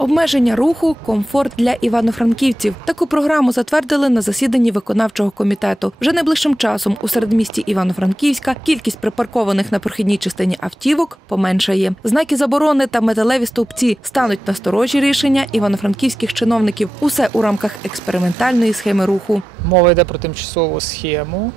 Обмеження руху, комфорт для івано-франківців. Таку програму затвердили на засіданні виконавчого комітету. Вже найближчим часом у середмісті Івано-Франківська кількість припаркованих на прохідній частині автівок поменшає. Знаки заборони та металеві стовпці стануть на сторожі рішення івано-франківських чиновників. Усе у рамках експериментальної схеми руху. Мова йде про тимчасову схему.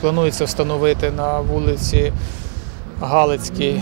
Планується встановити на вулиці Галицькій,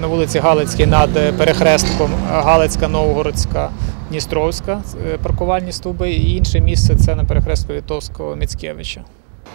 на вулиці Галицькій над перехрестком Галицька, Новгородська, Дністровська е, паркувальні стовби. І інше місце це на перехрестку Вітовського Міцкевича.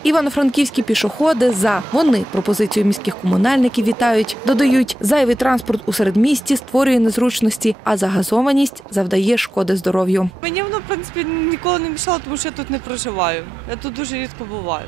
Івано-франківські пішоходи за вони пропозицію міських комунальників вітають. Додають, зайвий транспорт у середмісті створює незручності, а загазованість завдає шкоди здоров'ю. Мені воно, в принципі, ніколи не мішало, тому що я тут не проживаю. Я тут дуже рідко буваю.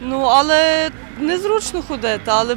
Ну, але незручно ходити, але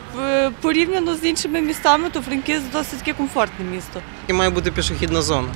порівняно з іншими містами, то Франківськ досить комфортне місто. І має бути пішохідна зона.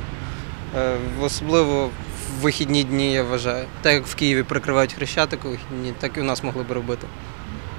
Е, Особливо в вихідні дні, я вважаю. Так як в Києві прикривають хрещатик у вихідні, так і у нас могли б робити.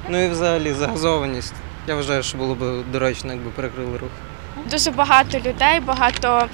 Ну і взагалі загазованість. Я вважаю, що було б доречно, якби перекрили рух. Дуже багато людей, багато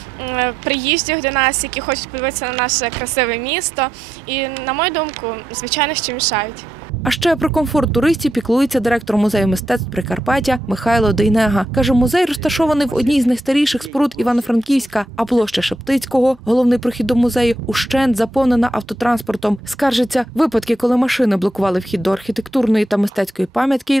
приїздів до нас, які хочуть подивитися на наше красиве місто. І, на мою думку, звичайно, що мішають. А ще про комфорт туристів піклується директор музею мистецтв Прикарпаття Михайло Дейнега. Каже, музей розташований в одній з найстаріших споруд Івано-Франківська, а площа Шептицького, головний прохід до музею, ущент заповнена автотранспортом. Скаржиться, випадки, коли машини блокували вхід до архітектурної та мистецької пам'ятки,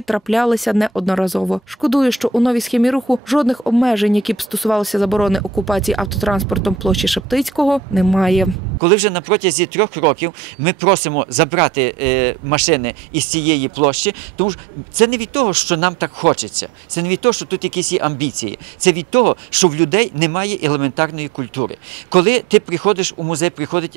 траплялися неодноразово. Шкодує, що у новій схемі руху жодних обмежень, які б стосувалися заборони окупації автотранспортом площі Шептицького, немає. Коли вже на протязі трьох років ми просимо забрати е, машини із цієї площі, тому що це не від того, що нам так хочеться, це не від того, що тут якісь є амбіції. Це від того, що в людей немає елементарної культури. Коли ти приходиш у музей, приходить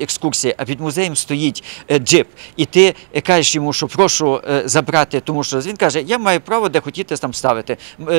екскурсія, а під музеєм стоїть е, джип, і ти е, кажеш йому, що прошу забрати, тому що він каже, я маю право де хотіти там ставити.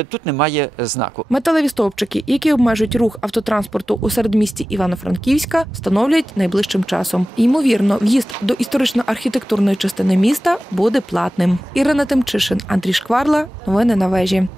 Тут немає знаку. Металеві стовпчики, які обмежують рух автотранспорту у середмісті Івано-Франківська, встановлять найближчим часом. Ймовірно, в'їзд до історично-архітектурної частини міста буде платним. Ірина Тимчишин, Андрій Шкварла. Новини на вежі.